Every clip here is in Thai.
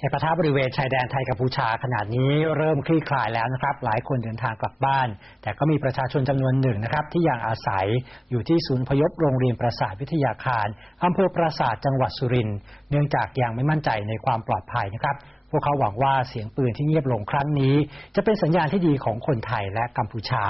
เหตุปะทะบริเวณชายแดนไทยกัมพูชาขนาดนี้เริ่มคลี่คลายแล้วนะครับ หลายคนเดินทางกลับบ้าน แต่ก็มีประชาชนจำนวนหนึ่งนะครับ ที่ยังอาศัยอยู่ที่ศูนย์พยพโรงเรียนประสาทวิทยาคารอำเภอประสาทจังหวัดสุรินทร์เนื่องจากยังไม่มั่นใจในความปลอดภัยนะครับ พวกเขาหวังว่าเสียงปืนที่เงียบลงครั้งนี้ จะเป็นสัญญาณที่ดีของคนไทยและกัมพูชา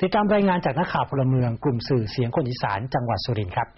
ติดตามรายงานจากนักข่าวพลเมืองกลุ่มสื่อเสียงคนอีสานจังหวัดสุรินทร์ครับ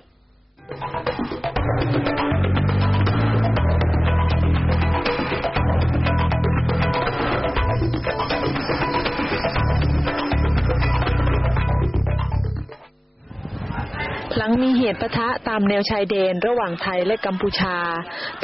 หลังมีเหตุปะทะตามแนวชายแดนระหว่างไทยและกัมพูชา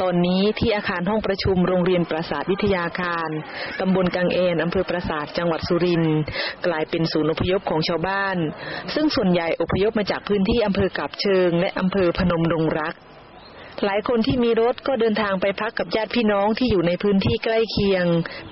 ตอนนี้ที่อาคารห้องประชุมโรงเรียนประสาทวิทยาคาร ตำบลกังเอนอำเภอประสาทจังหวัดสุรินทร์กลายเป็นศูนย์อพยพของชาวบ้าน ซึ่งส่วนใหญ่อพยพมาจากพื้นที่อำเภอกับเชิง และอำเภอพนมดงรัก หลายคนที่มีรถก็เดินทางไปพักกับญาติพี่น้องที่อยู่ในพื้นที่ใกล้เคียง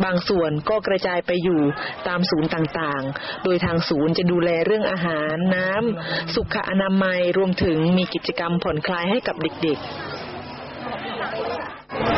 บางส่วนก็กระจายไปอยู่ตามศูนย์ต่างๆ โดยทางศูนย์จะดูแลเรื่องอาหารน้ำสุขอนามัยรวมถึงมีกิจกรรมผ่อนคลายให้กับเด็กๆ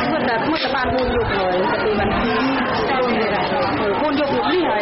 พูดแต่พูดแต่บ้านพูดยุกเลยปฏิบัติพูดยุกยุกนี่เหรอ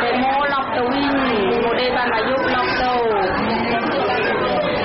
แต่โมล็อกตวิ่งโมเดลบ้านอายุล็อกโต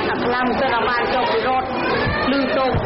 อักลำเสื้อบ้านจบรถลื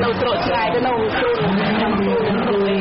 ใครเป็นโดนโตรชายเป็นองครุนจำครุนครุน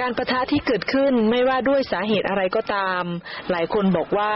การประทะที่เกิดขึ้นไม่ว่าด้วยสาเหตุอะไรก็ตาม หลายคนบอกว่า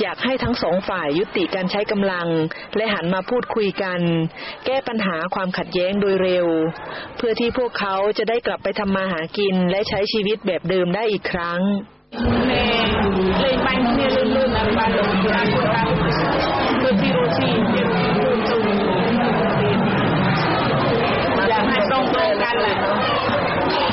อยากให้ทั้งสองฝ่ายยุติการใช้กำลัง และหันมาพูดคุยกัน แก้ปัญหาความขัดแย้งโดยเร็ว เพื่อที่พวกเขาจะได้กลับไปทำมาหากินและใช้ชีวิตแบบเดิมได้อีกครั้ง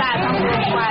ปลี่ยนเตะตาทั้งสองฝ่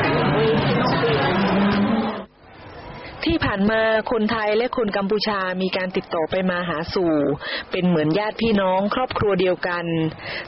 าย ที่ผ่านมาคนไทยและคนกัมพูชามีการติดต่อไปมาหาสู่ เป็นเหมือนญาติพี่น้องครอบครัวเดียวกัน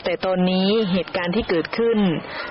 แต่ตอนนี้เหตุการณ์ที่เกิดขึ้น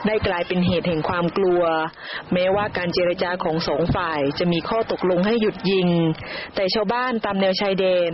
ได้กลายเป็นเหตุแห่งความกลัว แม้ว่าการเจรจาของสองฝ่ายจะมีข้อตกลงให้หยุดยิง แต่ชาวบ้านตามแนวชายแดน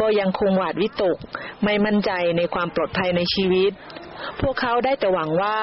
ก็ยังคงหวาดวิตก ไม่มั่นใจในความปลอดภัยในชีวิตพวกเขาได้แต่หวังว่า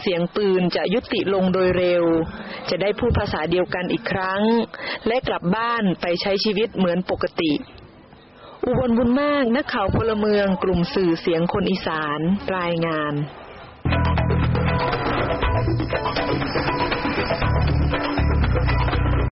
เสียงปืนจะยุติลงโดยเร็ว จะได้พูดภาษาเดียวกันอีกครั้ง และกลับบ้านไปใช้ชีวิตเหมือนปกติ อุบลบุญมากนักข่าวพลเมืองกลุ่มสื่อเสียงคนอีสานรายงาน